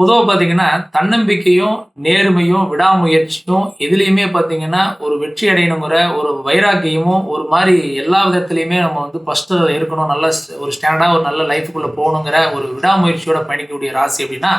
பொதுவாக பார்த்தீங்கன்னா தன்னம்பிக்கையும் நேர்மையும் விடாமுயற்சியும் எதுலேயுமே பார்த்தீங்கன்னா ஒரு வெற்றி அடையணுங்கிற ஒரு வைராக்கியமும் ஒரு மாதிரி எல்லா விதத்துலையுமே நம்ம வந்து ஃபஸ்ட்டு இருக்கணும். நல்ல ஒரு ஸ்டாண்டாக ஒரு நல்ல லைஃபுக்குள்ளே போகணுங்கிற ஒரு விடாமுயற்சியோட பயணிக்கக்கூடிய ராசி அப்படின்னா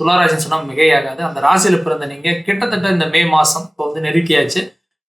துளாராசின்னு சொன்னால் மிகையாகாது. அந்த ராசியில் பிறந்த நீங்கள் கிட்டத்தட்ட இந்த மே மாதம் இப்போ வந்து நெருக்கியாச்சு.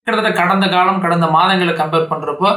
கிட்டத்தட்ட கடந்த காலம் கடந்த மாதங்களை கம்பேர் பண்ணுறப்போ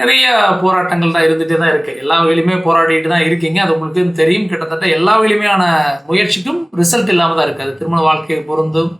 நிறைய போராட்டங்கள் தான் இருந்துகிட்டே தான் இருக்குது எல்லா வகையிலுமே போராடிட்டு தான் இருக்கீங்க. அது உங்களுக்கு தெரியும். கிட்டத்தட்ட எல்லா வகையிலுமையான முயற்சிக்கும் ரிசல்ட் இல்லாமல் தான் இருக்குது அது திருமண வாழ்க்கையை பொருந்தும்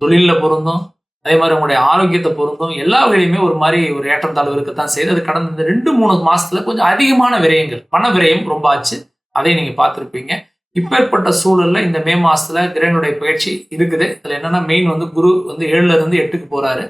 தொழிலில் பொருந்தும் அதே மாதிரி உங்களுடைய ஆரோக்கியத்தை பொருந்தும் எல்லா வகையிலுமே ஒரு மாதிரி ஒரு ஏற்றம் தாழ்வு இருக்கத்தான் செய்யுது. அது கடந்த இந்த ரெண்டு மூணு மாதத்தில் கொஞ்சம் அதிகமான விரயங்கள் பண விரயம் ரொம்ப ஆச்சு. அதை நீங்கள் பார்த்துருப்பீங்க. இப்பேற்பட்ட சூழலில் இந்த மே மாதத்தில் கிரகனுடைய பயிற்சி இருக்குது. இதில் என்னென்னா மெயின் வந்து குரு வந்து ஏழுலேருந்து எட்டுக்கு போகிறாரு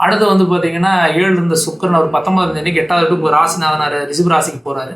அடுத்து வந்து பார்த்தீங்கன்னா ஏழு இருந்த சுக்கரன் அவர் பத்தொன்பதாம் தேதிக்கு எட்டாவது வீட்டுக்கு ராசிநாதனார் ரிஷப ராசிக்கு போறாரு.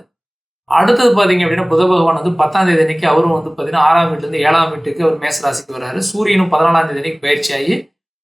அடுத்தது பார்த்தீங்க அப்படின்னா புத பகவான் வந்து பத்தாம் தேதி அன்னைக்கு அவரும் வந்து பார்த்தீங்கன்னா ஆறாம் வீட்டுலேருந்து ஏழாம் வீட்டுக்கு அவர் மேச ராசிக்கு வர்றாரு சூரியனும் பதினாலாம் தேதி அன்னைக்கு பயிற்சி ஆகி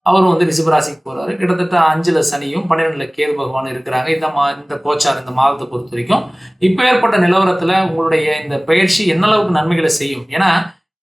அவரும் வந்து ரிஷப ராசிக்கு போறாரு. கிட்டத்தட்ட அஞ்சுல சனியும் பன்னிரெண்டுல கேது பகவான் இருக்கிறாங்க. இந்த மா இந்த கோச்சார் இந்த மாதத்தை பொறுத்த வரைக்கும். இப்போ ஏற்பட்ட நிலவரத்துல உங்களுடைய இந்த பயிற்சி என்னளவுக்கு நன்மைகளை செய்யும்? ஏன்னா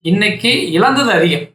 இன்னைக்கு இழந்தது அதிகம்.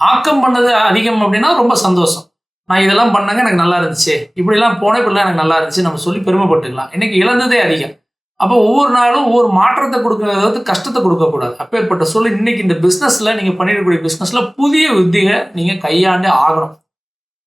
ஆக்கம் பண்ணது அதிகம் அப்படின்னா ரொம்ப சந்தோஷம். நான் இதெல்லாம் பண்ணாங்க எனக்கு நல்லா இருந்துச்சு. இப்படிலாம் போன இப்படிலாம் எனக்கு நல்லா இருந்துச்சு. நம்ம சொல்லி பெருமைப்பட்டுக்கலாம். இன்னைக்கு இழந்ததே அதிகம். அப்போ ஒவ்வொரு நாளும் ஒவ்வொரு மாற்றத்தை கொடுக்கறது கஷ்டத்தை கொடுக்கக்கூடாது. அப்பேற்பட்ட சூழல் இன்னைக்கு இந்த பிஸ்னஸில் நீங்கள் பண்ணிடக்கூடிய பிஸ்னஸில் புதிய வித்தியை நீங்கள் கையாண்டே ஆகணும்.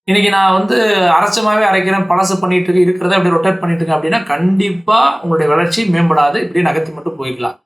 இன்னைக்கு நான் வந்து அரசமாகவே அரைக்கிறேன் பழசு பண்ணிட்டு இருக்கு இருக்கிறத அப்படி ரொட்டேட் பண்ணிட்டு இருக்கேன் அப்படின்னா கண்டிப்பாக உங்களுடைய வளர்ச்சி மேம்படாது. இப்படி நகர்த்தி மட்டும் போய்க்கலாம்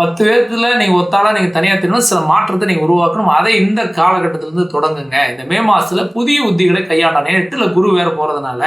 பத்து பேர்த்துல நீங்க ஒத்தாளா நீங்க தனியா தெரியணும் சில மாற்றத்தை நீங்க உருவாக்கணும். அதை இந்த காலகட்டத்தில இருந்து தொடங்குங்க. இந்த மே மாசத்துல புதிய உத்திகளை கையாண்டானே எட்டுல குரு வேற போறதுனால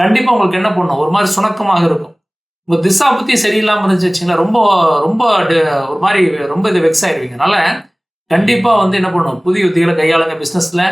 கண்டிப்பா உங்களுக்கு என்ன பண்ணும் ஒரு மாதிரி சுணக்கமாக இருக்கும். உங்க திசா புத்தி சரியில்லாம இருந்துச்சு வச்சுங்களா ரொம்ப ரொம்ப ஒரு மாதிரி ரொம்ப இது வெக்ஸ் ஆயிருவீங்க. அதனால கண்டிப்பா வந்து என்ன பண்ணும் புதிய உத்திகளை கையாளுங்க. பிசினஸ்ல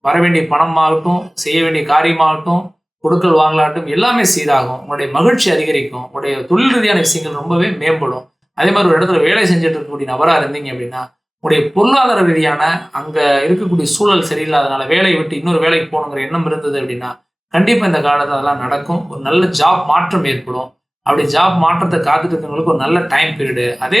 வர வேண்டிய பணமாகட்டும் செய்ய வேண்டிய காரியமாகட்டும் கொடுக்கல் வாங்கலாகட்டும் எல்லாமே சீராகும். உங்களுடைய மகிழ்ச்சி அதிகரிக்கும். உங்களுடைய தொழில் ரீதியான விஷயங்கள் ரொம்பவே மேம்படும். அதே மாதிரி ஒரு இடத்துல வேலை செஞ்சுட்டு இருக்கக்கூடிய நபராக இருந்தீங்க அப்படின்னா உங்களுடைய பொருளாதார ரீதியான அங்கே இருக்கக்கூடிய சூழல் சரியில்லாதனால வேலையை விட்டு இன்னொரு வேலைக்கு போகணுங்கிற எண்ணம் இருந்தது அப்படின்னா கண்டிப்பாக இந்த காலத்தில் அதெல்லாம் நடக்கும். ஒரு நல்ல ஜாப் மாற்றம் ஏற்படும். அப்படி ஜாப் மாற்றத்தை காத்துட்டு இருக்கவங்களுக்கு ஒரு நல்ல டைம் பீரியடு அதே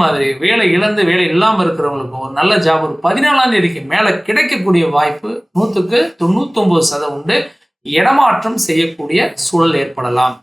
மாதிரி வேலை இழந்து வேலை இல்லாமல் இருக்கிறவங்களுக்கும் ஒரு நல்ல ஜாப் ஒரு பதினாலாம் தேதிக்கு மேலே கிடைக்கக்கூடிய வாய்ப்பு நூற்றுக்கு தொண்ணூத்தொம்பது சதம் உண்டு. இடமாற்றம் செய்யக்கூடிய சூழல் ஏற்படலாம்.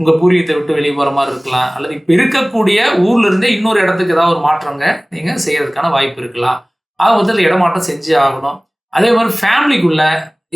உங்க பூர்வீகத்தை விட்டு வெளியே போற மாதிரி இருக்கலாம். அல்லது இப்போ இருக்கக்கூடிய ஊர்ல இருந்தே இன்னொரு இடத்துக்கு ஏதாவது ஒரு மாற்றங்க நீங்க செய்யறதுக்கான வாய்ப்பு இருக்கலாம். அது வந்து இடமாற்றம் செஞ்சே ஆகணும். அதே மாதிரி ஃபேமிலிக்குள்ள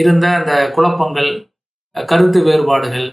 இருந்த அந்த குழப்பங்கள் கருத்து வேறுபாடுகள்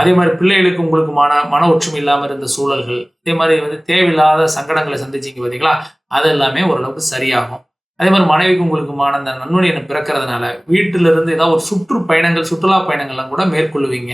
அதே மாதிரி பிள்ளைகளுக்கு உங்களுக்கு மன மன ஒற்றுமை இல்லாமல் இருந்த சூழல்கள் அதே மாதிரி வந்து தேவையில்லாத சங்கடங்களை சந்திச்சிங்க பார்த்தீங்களா அது எல்லாமே ஓரளவுக்கு சரியாகும். அதே மாதிரி மனைவிக்கு உங்களுக்குமான அந்த நன்னுடைய பிறக்கிறதுனால வீட்டிலிருந்து ஏதாவது ஒரு சுற்றுப்பயணங்கள் சுற்றுலா பயணங்கள்லாம் கூட மேற்கொள்ளுவீங்க.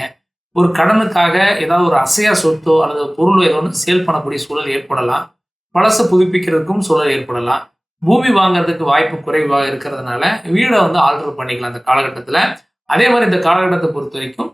ஒரு கடனுக்காக ஏதாவது ஒரு அசையா சொத்தோ அல்லது பொருளோ ஏதோ ஒன்று சேல் பண்ணக்கூடிய சூழல் ஏற்படலாம். பழசை புதுப்பிக்கிறதுக்கும் சூழல் ஏற்படலாம். பூமி வாங்குறதுக்கு வாய்ப்பு குறைவாக இருக்கிறதுனால வீடை வந்து ஆல்டர் பண்ணிக்கலாம் அந்த காலகட்டத்தில். அதே மாதிரி இந்த காலகட்டத்தை பொறுத்த வரைக்கும்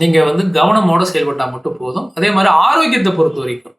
நீங்கள் வந்து கவனமோடு செயல்பட்டால் மட்டும் போதும். அதே மாதிரி ஆரோக்கியத்தை பொறுத்த வரைக்கும்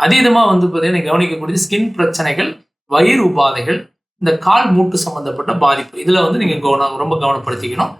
அதீதமாக வந்து பார்த்தீங்கன்னா கவனிக்கக்கூடிய ஸ்கின் பிரச்சனைகள் வயிறு உபாதைகள் இந்த கால் மூட்டு சம்பந்தப்பட்ட பாதிப்பு இதில் வந்து நீங்கள் கவனம் ரொம்ப கவனப்படுத்திக்கணும்.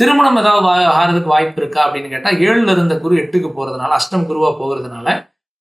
திருமணம் ஏதாவது ஆகிறதுக்கு வாய்ப்பு இருக்கா அப்படின்னு கேட்டால் ஏழுல இருந்த குரு எட்டுக்கு போகிறதுனால அஷ்டம் குருவாக போகிறதுனால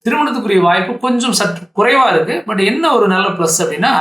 திருமணத்துக்குரிய வாய்ப்பு கொஞ்சம் சற்று குறைவாக இருக்குது பட் என்ன ஒரு நல்ல ப்ளஸ் அப்படின்னா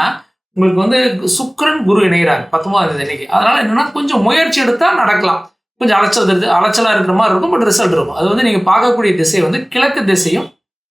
உங்களுக்கு வந்து சுக்கரன் குரு இணைகிறாங்க பத்தொன்பதாம் தேதி அன்னைக்கு. அதனால என்னன்னா கொஞ்சம் முயற்சி எடுத்தால் நடக்கலாம். கொஞ்சம் அலைச்சல் இருக்கு அலைச்சலாக இருக்கிற மாதிரி இருக்கும் பட் ரிசல்ட் இருக்கும். அது வந்து நீங்கள் பார்க்கக்கூடிய திசை வந்து கிழக்கு திசையும்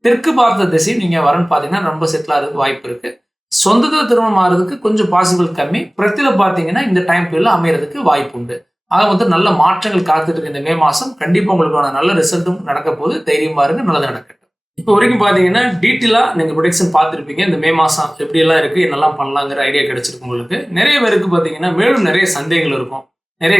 தெற்கு பார்த்த திசையும் நீங்கள் வரன்னு பார்த்தீங்கன்னா ரொம்ப செட்டில் ஆகிறதுக்கு வாய்ப்பு இருக்குது சொந்தத்தில் திருமணம் ஆகிறதுக்கு கொஞ்சம் பாசிபிள் கம்மி. பிரத்தியில் பார்த்தீங்கன்னா இந்த டைம் பீரியடில் அமையறதுக்கு வாய்ப்பு உண்டு. ஆக வந்து நல்ல மாற்றங்கள் காத்துட்டு இருக்கு இந்த மே மாதம் கண்டிப்பாக உங்களுக்கான நல்ல ரிசல்ட்டும் நடக்க போது தைரியமா இருக்கு நல்லது நடக்கட்டும். இப்போ வரைக்கும் பார்த்தீங்கன்னா டீட்டெயிலாக நீங்கள் ப்ரொடக்ஷன் பார்த்துருப்பீங்க. இந்த மே மாதம் எப்படியெல்லாம் இருக்குது என்னெல்லாம் பண்ணலாங்கிற ஐடியா கிடைச்சிருக்கு உங்களுக்கு. நிறைய பேருக்கு பார்த்தீங்கன்னா மேலும் நிறைய சந்தேகங்கள் இருக்கும். நிறைய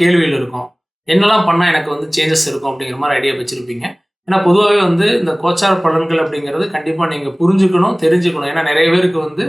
கேள்விகள் இருக்கும். என்னெல்லாம் பண்ணால் எனக்கு வந்து சேஞ்சஸ் இருக்கும் அப்படிங்கிற மாதிரி ஐடியா வச்சுருப்பீங்க. ஏன்னா பொதுவாகவே வந்து இந்த கோச்சார பலன்கள் அப்படிங்கிறது கண்டிப்பாக நீங்கள் புரிஞ்சுக்கணும் தெரிஞ்சுக்கணும். ஏன்னா நிறைய பேருக்கு வந்து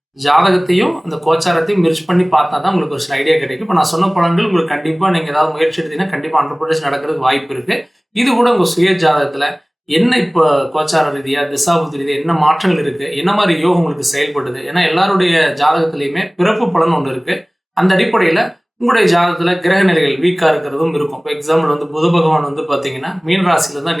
ஜாதகத்தையும் அந்த கோச்சாரத்தையும் மிர்ச் பண்ணி பார்த்தா தான் உங்களுக்கு ஒரு சில ஐடியா கிடைக்கும். இப்போ நான் சொன்ன பலன்கள் உங்களுக்கு கண்டிப்பாக நீங்கள் ஏதாவது முயற்சி எடுத்தீங்கன்னா கண்டிப்பாக ஹண்ட்ரட் நடக்கிறதுக்கு வாய்ப்பு இருக்குது இது கூட உங்கள் சுய ஜாதகத்தில் என்ன இப்போ கோச்சார ரீதியாக திசாபுத்தி ரீதியாக என்ன மாற்றங்கள் இருக்குது என்ன மாதிரி யோகம் உங்களுக்கு செயல்படுது? ஏன்னா எல்லாருடைய ஜாதகத்துலேயுமே பிறப்பு பலன் ஒன்று இருக்குது அந்த அடிப்படையில் உங்களுடைய ஜாதகத்தில் கிரக நிலைகள் வீக்காக இருக்கிறதும் இருக்கும். இப்போ எக்ஸாம்பிள் வந்து புத பகவான் வந்து பார்த்தீங்கன்னா மீன் ராசியில தான்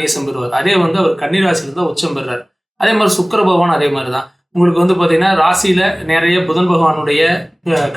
நீசம் பெறுவார். அதே வந்து அவர் கன்னி ராசியில தான் உச்சம் பெறுறார். அதே மாதிரி சுக்கர பகவான் அதே மாதிரி தான் உங்களுக்கு வந்து பார்த்தீங்கன்னா ராசியில் நிறைய புதன் பகவானுடைய அஹ்,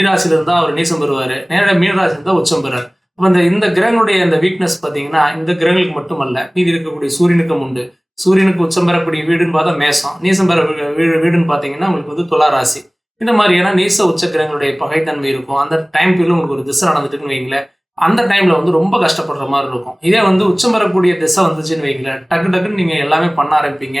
இருந்தால் அவர் நீசம் பெறுவார். நேரடியாக மீனராசி இருந்தால் உச்சம் பெறார் அப்ப இந்த இந்த கிரகங்களுடைய இந்த வீக்னஸ் பார்த்தீங்கன்னா இந்த கிரகங்களுக்கு மட்டுமல்ல மீதி இருக்கக்கூடிய சூரியனுக்கும் உண்டு. சூரியனுக்கு உச்சம் பெறக்கூடிய வீடுன்னு பார்த்தா மேசம். நீசம் பெற வீடு வீடுன்னு பார்த்தீங்கன்னா உங்களுக்கு வந்து துலா ராசி. இந்த மாதிரியான நீச உச்ச கிரகங்களுடைய பகைத்தன்மை இருக்கும். அந்த டைம் பீரியட் உங்களுக்கு ஒரு திசை நடந்துட்டுன்னு வைங்களேன். அந்த டைமில் வந்து ரொம்ப கஷ்டப்படுற மாதிரி இருக்கும். இதே வந்து உச்சம் பெறக்கூடிய திசை வந்துச்சுன்னு வைங்களேன். டக்கு டக்குன்னு நீங்கள் எல்லாமே பண்ண ஆரம்பிப்பீங்க.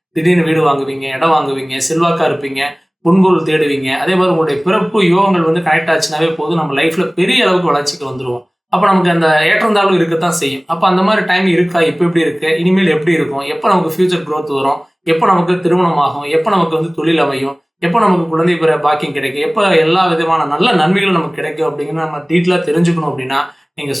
திடீர்னு வீடு வாங்குவீங்க இடம் வாங்குவீங்க செல்வாக்கா இருப்பீங்க பொன்பொருள் தேடுவீங்க. அதே மாதிரி உங்களுடைய பிறப்பு யோகங்கள் வந்து கனெக்ட் ஆச்சுனாவே போதும். நம்ம லைஃப்ல பெரிய அளவுக்கு வளர்ச்சிக்கு வந்துடுவோம் அப்போ நமக்கு அந்த ஏற்றந்தாலும் இருக்கத்தான் செய்யும். அப்போ அந்த மாதிரி டைம் இருக்கா? இப்போ எப்படி இருக்கு? இனிமேல் எப்படி இருக்கும்? எப்போ நமக்கு ஃபியூச்சர் க்ரோத் வரும்? எப்போ நமக்கு திருமணம் ஆகும் எப்போ நமக்கு வந்து தொழில் அமையும்? எப்போ நமக்கு குழந்தை பிற பாக்கியம் கிடைக்கும்? எப்போ எல்லா விதமான நல்ல நன்மைகளும் நமக்கு கிடைக்கும் அப்படிங்கிறத நம்ம டீட்டெயிலாக தெரிஞ்சுக்கணும் அப்படின்னா நீங்கள்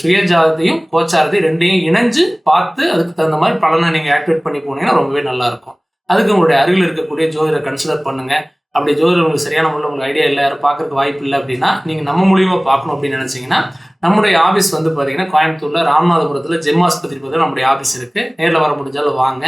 சுயஜாதத்தையும் கோச்சாரத்தையும் ரெண்டையும் இணைஞ்சு பார்த்து அதுக்கு தகுந்த மாதிரி பலனை நீங்கள் ஆக்டிவேட் பண்ணி போனீங்கன்னா ரொம்பவே நல்லா இருக்கும். அதுக்கு உங்களுடைய அருகில் இருக்கக்கூடிய ஜோதிடரை கன்சிடர் பண்ணுங்க. அப்படி ஜோதிடர் உங்களுக்கு சரியான முறையில் உங்களுக்கு ஐடியா இல்லை யாரும் பார்க்கறதுக்கு வாய்ப்பு இல்லை அப்படின்னா நீங்கள் நம்ம மூலியமா பார்க்கணும் அப்படின்னு நினைச்சீங்கன்னா நம்முடைய ஆபீஸ் வந்து பார்த்தீங்கன்னா கோயம்புத்தூர்ல ராமநாதபுரத்தில் ஜெம் ஆஸ்பத்திரி பார்த்தீங்கன்னா நம்முடைய ஆபீஸ் இருக்கு. நேரில் வர முடிஞ்சாலும் வாங்க.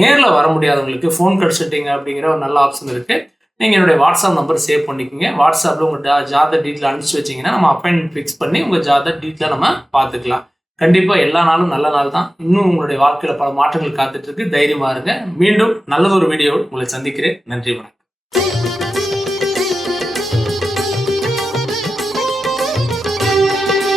நேரில் வர முடியாதவங்களுக்கு ஃபோன் கன்சல்ட்டிங் அப்படிங்கிற ஒரு நல்ல ஆப்ஷன் இருக்கு. நீங்கள் என்னுடைய வாட்ஸ்அப் நம்பர் சேவ் பண்ணிக்கோங்க. வாட்ஸ்அப்பில் உங்கள் ஜாதர் டீட்டெயில் அனுப்பிச்சு வச்சீங்கன்னா நம்ம அப்பாயின்மெண்ட் ஃபிக்ஸ் பண்ணி உங்கள் ஜாத டீட்டெயிலாக நம்ம பார்த்துக்கலாம். கண்டிப்பாக எல்லா நாளும் நல்ல நாள் தான். இன்னும் உங்களுடைய வாழ்க்கையில் பல மாற்றங்கள் காத்துட்டு இருக்கு. தைரியமா இருங்க. மீண்டும் நல்லதொரு வீடியோவில் உங்களை சந்திக்கிறேன். நன்றி வணக்கம்.